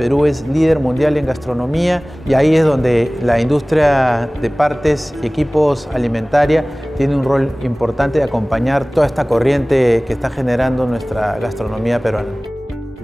Perú es líder mundial en gastronomía y ahí es donde la industria de partes y equipos alimentaria tiene un rol importante de acompañar toda esta corriente que está generando nuestra gastronomía peruana.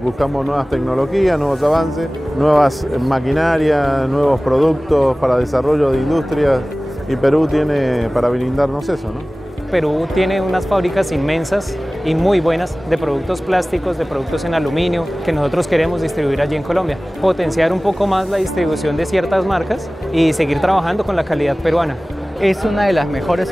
Buscamos nuevas tecnologías, nuevos avances, nuevas maquinarias, nuevos productos para desarrollo de industrias y Perú tiene para brindarnos eso. ¿no? Perú tiene unas fábricas inmensas y muy buenas de productos plásticos, de productos en aluminio, que nosotros queremos distribuir allí en Colombia. Potenciar un poco más la distribución de ciertas marcas y seguir trabajando con la calidad peruana. Es una de las mejores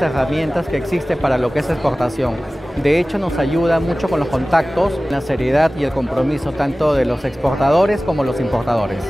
herramientas que existe para lo que es exportación. De hecho, nos ayuda mucho con los contactos, la seriedad y el compromiso tanto de los exportadores como los importadores.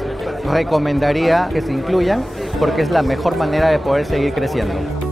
Recomendaría que se incluyan porque es la mejor manera de poder seguir creciendo.